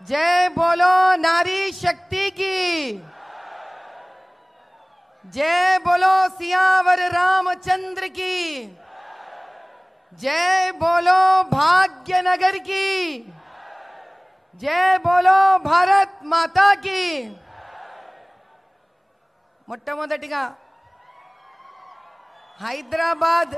जय बोलो नारी शक्ति की जय बोलो सियावर रामचंद्र की जय बोलो भाग्यनगर की जय बोलो భారత్ మాతా की మొట్టమొదటిగా హైదరాబాద్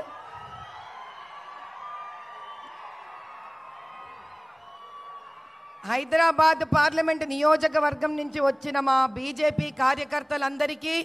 హైదరాబాద్ పార్లమెంట్ నియోజకవర్గం నుంచి వచ్చిన మా బీజేపీ కార్యకర్తలందరికీ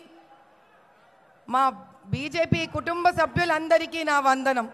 మా బీజేపీ కుటుంబ సభ్యులందరికీ నా వందనం.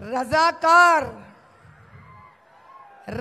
రజాకార్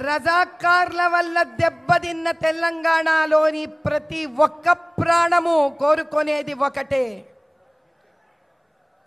రజాకార్ల వల్ల దెబ్బతిన్న తెలంగాణలోని ప్రతి ఒక్క ప్రాణము కోరుకునేది ఒకటే.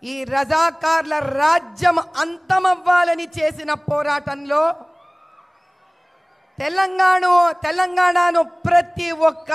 ఈ రజాకార్ల రాజ్యం అంతమవ్వాలని చేసిన పోరాటంలో తెలంగాణ తెలంగాణను ప్రతి ఒక్క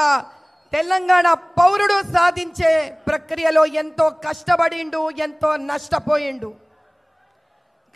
తెలంగాణ పౌరుడు సాధించే ప్రక్రియలో ఎంతో కష్టపడిండు ఎంతో నష్టపోయిండు.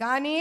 కానీ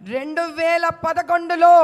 రెండు వేల పదకొండులో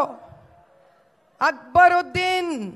అక్బరుద్దీన్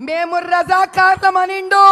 మేము రజాకార్లమనిండు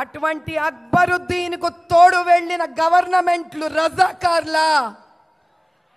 అటువంటి అక్బరుద్దీన్కు తోడు వెళ్ళిన గవర్నమెంట్లు రజాకార్లా.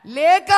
లేక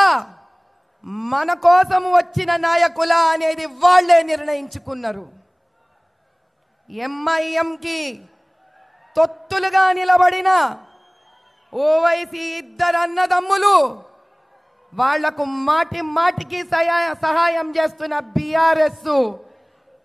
మన కోసం వచ్చిన నాయకుల అనేది వాళ్ళే నిర్ణయించుకున్నారు. ఎంఐఎంకి తొత్తులుగా నిలబడిన ఓవైసీ ఇద్దరు అన్నదమ్ములు వాళ్ళకు మాటి మాటికి సహాయ సహాయం చేస్తున్న బీఆర్ఎస్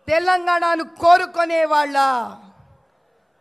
తెలంగాణను కోరుకునే వాళ్ళ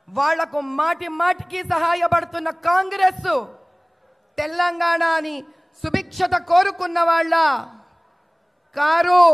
వాళ్ళకు మాటి మాటికి సహాయపడుతున్న కాంగ్రెస్ తెలంగాణని సుభిక్షత కోరుకున్న వాళ్ళ కారు.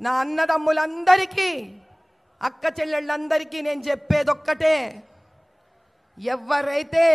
నా అన్నదమ్ములందరికీ అక్క చెల్లెళ్ళందరికీ నేను చెప్పేదొక్కటే. ఎవరైతే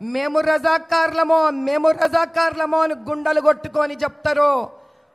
మేము రజాకార్లమో మేము రజాకార్లమో అని గుండెలు కొట్టుకొని చెప్తారో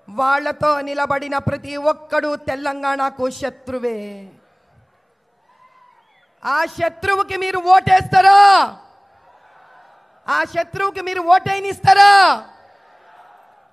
వాళ్ళతో నిలబడిన ప్రతి ఒక్కడు తెలంగాణకు శత్రువే. ఆ శత్రువుకి మీరు ఓటేస్తారా? ఆ శత్రువుకి మీరు ఓటైనిస్తారా?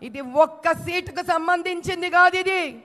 ఇది ఒక్క సీటుకు సంబంధించింది కాదు ఇది.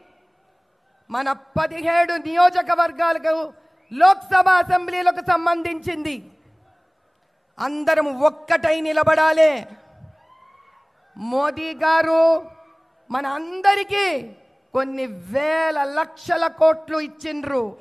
మన పదిహేడు నియోజకవర్గాలకు లోక్సభ అసెంబ్లీలకు సంబంధించింది. అందరం ఒక్కటై నిలబడాలి. మోదీ గారు మన అందరికీ కొన్ని వేల లక్షల కోట్లు ఇచ్చిండ్రు.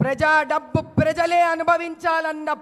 ప్రజా డబ్బు ప్రజలే అనుభవించాలన్న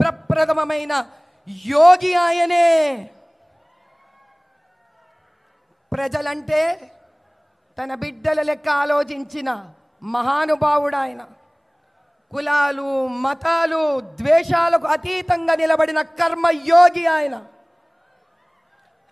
ప్రప్రథమమైన యోగి ఆయనే. ప్రజలంటే తన బిడ్డల లెక్క ఆలోచించిన మహానుభావుడు ఆయన. కులాలు మతాలు ద్వేషాలకు అతీతంగా నిలబడిన కర్మయోగి ఆయన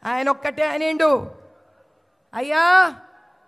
ఆయన. ఒక్కటే అనిండు. అయ్యా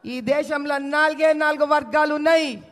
ఈ దేశంలో నాలుగే నాలుగు వర్గాలు ఉన్నాయి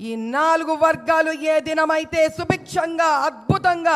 ఈ నాలుగు వర్గాలు ఏ దినమైతే సుభిక్షంగా అద్భుతంగా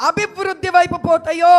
అభివృద్ధి వైపు పోతాయో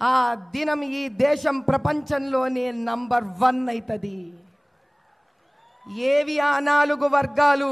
ఆ దినం ఈ దేశం ప్రపంచంలోనే నంబర్ వన్ అవుతుంది ఏవి ఆ నాలుగు వర్గాలు?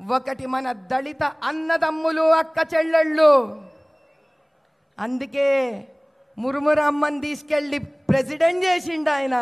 ఒకటి మన దళిత అన్నదమ్ములు అక్క చెల్లెళ్ళు. అందుకే మురుమురమ్మని తీసుకెళ్ళి ప్రెసిడెంట్ చేసిండు ఆయన.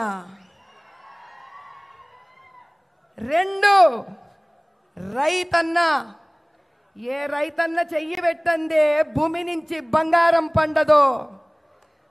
రెండు. రైతన్న ఏ రైతన్న చెయ్యి పెట్టందే భూమి నుంచి బంగారం పండదో?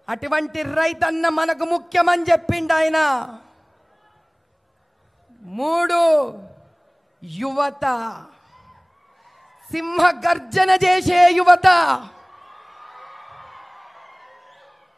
అటువంటి రైతన్న మనకు ముఖ్యమని చెప్పిండు ఆయన. మూడు. యువత. సింహ గర్జన చేసే యువత.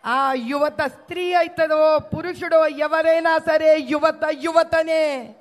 ఆ యువత స్త్రీ అవుతుందో పురుషుడో ఎవరైనా సరే యువత యువతనే.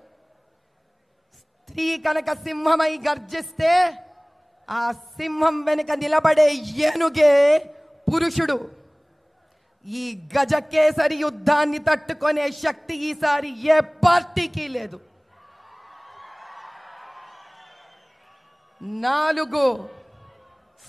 ఈ కనుక సింహమై గర్జిస్తే ఆ సింహం వెనుక నిలబడే ఏనుగే పురుషుడు. ఈ గజకేసరి యుద్ధాన్ని తట్టుకునే శక్తి ఈసారి ఏ పార్టీకి లేదు. నాలుగు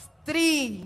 స్త్రీ.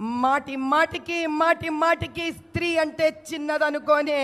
మాటి మాటికి మాటి మాటికి స్త్రీ అంటే చిన్నదనుకోనే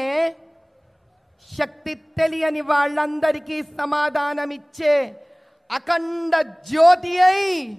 శక్తి తెలియని వాళ్ళందరికీ సమాధానమిచ్చే అఖండ జ్యోతి అయి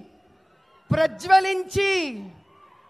ప్రజ్వలించి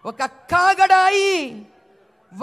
ఒక కాగడాయి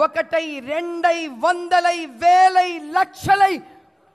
ఒకటై రెండై వందలై వేలై లక్షలై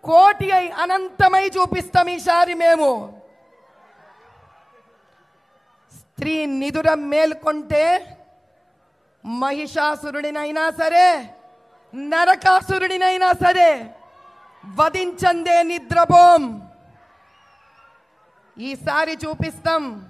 కోటి అయి అనంతమై చూపిస్తాం ఈసారి మేము. స్త్రీ నిధుర మేల్కొంటే మహిషాసురుడినైనా సరే నరకాసురుడినైనా సరే వధించందే నిద్రపోం. ఈసారి చూపిస్తాం.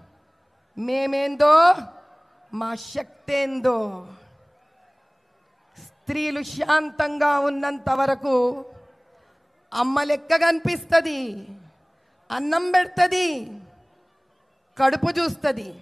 మేమేందో? మా శక్తేందో? స్త్రీలు శాంతంగా ఉన్నంత వరకు అమ్మ లెక్క కనిపిస్తుంది అన్నం పెడుతుంది కడుపు చూస్తుంది.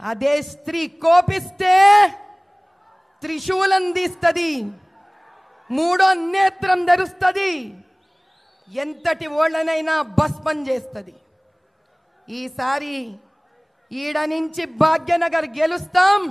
అదే స్త్రీ కోపిస్తే త్రిశూలం తీస్తుంది. మూడో నేత్రం ధరుస్తుంది ఎంతటి ఓళ్ళనైనా భస్మం చేస్తుంది ఈసారి ఈడ నుంచి భాగ్యనగర్ గెలుస్తాం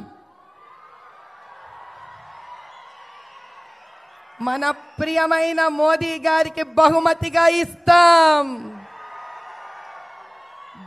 మన ప్రియమైన మోదీ గారికి బహుమతిగా ఇస్తాం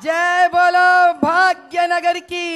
జై బోలో భాగ్యనగర్ కి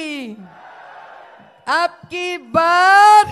आपकी बार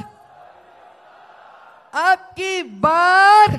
आपकी बार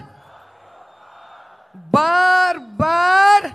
बार बार।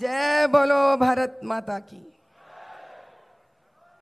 जय बोलो भारत माता की।